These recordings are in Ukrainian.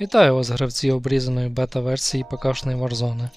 Вітаю вас, гравці обрізаної бета-версії ПКшної Warzone.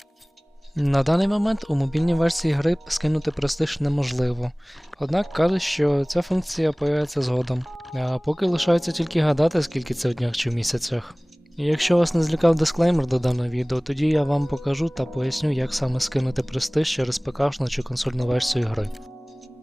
На даний момент у мобільній версії гри скинути престиж неможливо, однак каже, що ця функція появиться згодом, а поки лишається тільки гадати, скільки це в днях чи в місяцях. І якщо вас не злякав дисклеймер до даного відео, тоді я вам покажу та поясню, як саме скинути престиж через ПКшну чи консольну версію гри.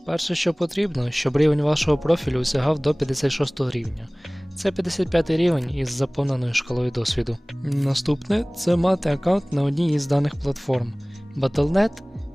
Перше, що потрібно, щоб рівень вашого профілю осягав до 56 рівня. Це 55 рівень із заповненою шкалою досвіду. Наступне це мати аккаунт на одній із даних платформ Battle.net,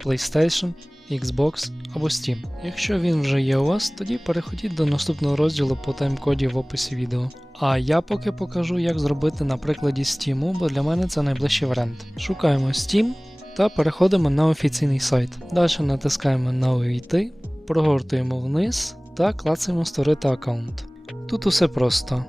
PlayStation, Xbox або Steam. Якщо він вже є у вас, тоді переходіть до наступного розділу по тайм-коді в описі відео. А я поки покажу, як зробити на прикладі Steam, бо для мене це найближчий варіант. Шукаємо Steam та переходимо на офіційний сайт. Далі натискаємо на Увійти, прогортуємо вниз та клацаємо Створити аккаунт. Тут усе просто.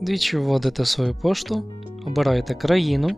Двічі вводите свою пошту, обираєте країну,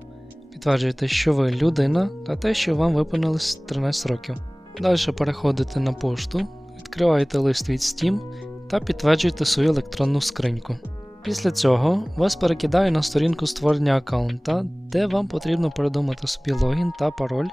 підтверджуєте, що ви людина та те, що вам виповнилось 13 років. Далі переходите на пошту, відкриваєте лист від Steam та підтверджуєте свою електронну скриньку. Після цього вас перекидає на сторінку створення аккаунта, де вам потрібно придумати собі логін та пароль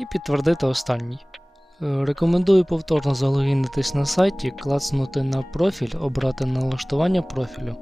і підтвердити останній. Е, Рекомендую повторно залогінитись на сайті, клацнути на профіль, обрати налаштування профілю,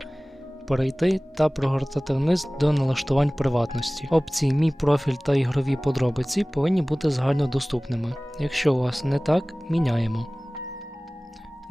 перейти та прогортати вниз до налаштувань приватності. Опції Мій профіль та ігрові подробиці повинні бути загальнодоступними. Якщо у вас не так, міняємо.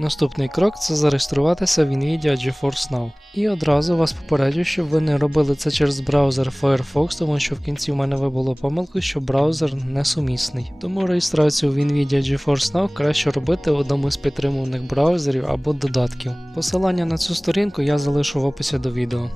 Наступний крок це зареєструватися в Nvidia GeForce Now. І одразу вас попереджу, щоб ви не робили це через браузер Firefox, тому що в кінці в мене вибуло помилку, що браузер несумісний. Тому реєстрацію в Nvidia GeForce Now краще робити в одному з підтримуваних браузерів або додатків. Посилання на цю сторінку я залишу в описі до відео.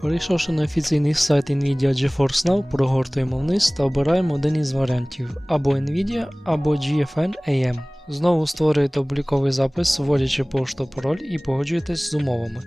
Перейшовши на офіційний сайт Nvidia GeForce Now, прогортуємо вниз та обираємо один із варіантів або Nvidia, або GFN AM. Знову створюєте обліковий запис, вводячи пошту пароль і погоджуєтесь з умовами.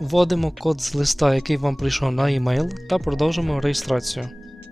Вводимо код з листа, який вам прийшов на e-mail, та продовжимо реєстрацію.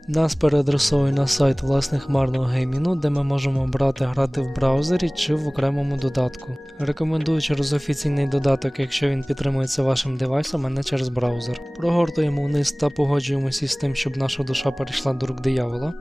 Нас переадресовує на сайт власне хмарного геймінгу, де ми можемо обрати грати в браузері чи в окремому додатку. Рекомендую через офіційний додаток, якщо він підтримується вашим девайсом, а не через браузер. Прогортуємо вниз та погоджуємося з тим, щоб наша душа перейшла до рук диявола.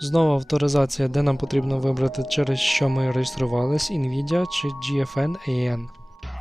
Знову авторизація, де нам потрібно вибрати, через що ми реєструвались, Nvidia чи GFN AN.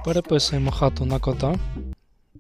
Переписуємо хату на кота.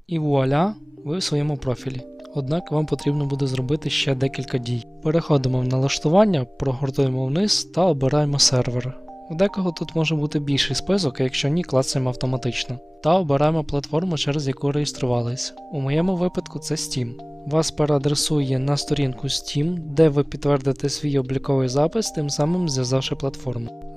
І вуаля, ви в своєму профілі. Однак вам потрібно буде зробити ще декілька дій. Переходимо в налаштування, прогортуємо вниз та обираємо сервер. У декого тут може бути більший список, а якщо ні, клацаємо автоматично. Та обираємо платформу, через яку реєструвались. У моєму випадку це Steam. Вас переадресує на сторінку Steam, де ви підтвердите свій обліковий запис, тим самим зв'язавши платформу.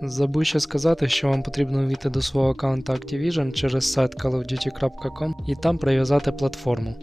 Забув ще сказати, що вам потрібно увійти до свого аккаунта Activision через сайт callofduty.com і там прив'язати платформу.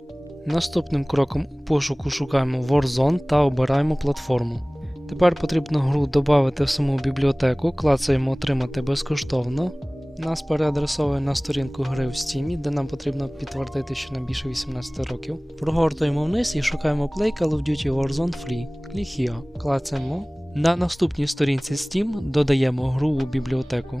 Наступним кроком у пошуку шукаємо Warzone та обираємо платформу. Тепер потрібно гру додати в саму бібліотеку, клацаємо Отримати безкоштовно. Нас переадресовує на сторінку гри в Steam, де нам потрібно підтвердити, що нам більше 18 років. Прогортуємо вниз і шукаємо Play Call of Duty Warzone Free. Here. Клацаємо. На наступній сторінці Steam додаємо гру у бібліотеку.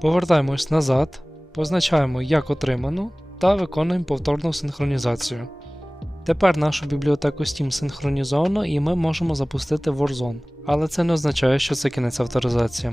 Повертаємось назад, позначаємо як отримано та виконуємо повторну синхронізацію. Тепер нашу бібліотеку Steam синхронізовано і ми можемо запустити Warzone. Але це не означає, що це кінець авторизації.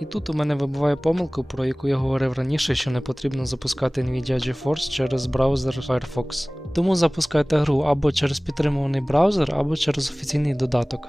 І тут у мене вибуває помилку, про яку я говорив раніше, що не потрібно запускати Nvidia GeForce через браузер Firefox. Тому запускайте гру або через підтримуваний браузер, або через офіційний додаток.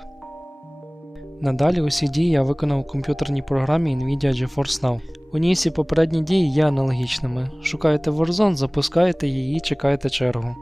Надалі усі дії я виконав у комп'ютерній програмі Nvidia GeForce Now. У ній всі попередні дії є аналогічними. Шукаєте Warzone, запускаєте її, чекаєте чергу.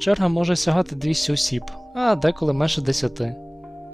Черга може сягати 200 осіб, а деколи менше 10,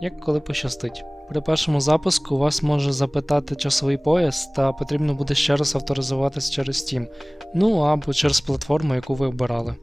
як коли пощастить. При першому запуску вас може запитати часовий пояс, та потрібно буде ще раз авторизуватись через Steam, ну або через платформу, яку ви обирали.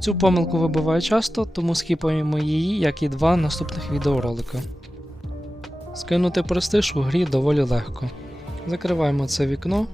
Цю помилку вибиває часто, тому скіпаємо її, як і два наступних відеоролики. Скинути престиж у грі доволі легко. Закриваємо це вікно,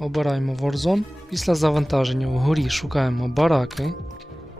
обираємо Warzone. Після завантаження вгорі шукаємо бараки,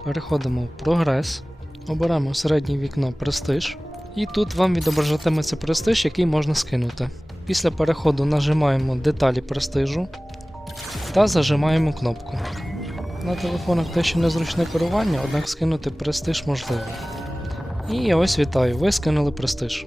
переходимо в прогрес, обираємо середнє вікно престиж. І тут вам відображатиметься престиж, який можна скинути. Після переходу нажимаємо деталі престижу та зажимаємо кнопку. На телефонах те, що незручне керування, однак скинути престиж можливо. І ось вітаю, ви скинули престиж.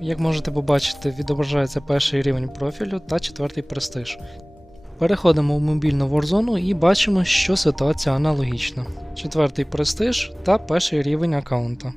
Як можете побачити, відображається перший рівень профілю та четвертий престиж. Переходимо в мобільну Warzone і бачимо, що ситуація аналогічна. Четвертий престиж та перший рівень аккаунта.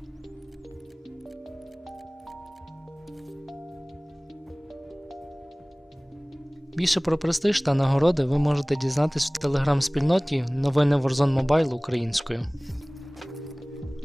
Більше про престиж та нагороди ви можете дізнатись в телеграм-спільноті новини Warzone Mobile українською.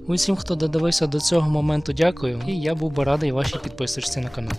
Усім, хто додивився до цього моменту, дякую, і я був би радий вашій підписочці на канал.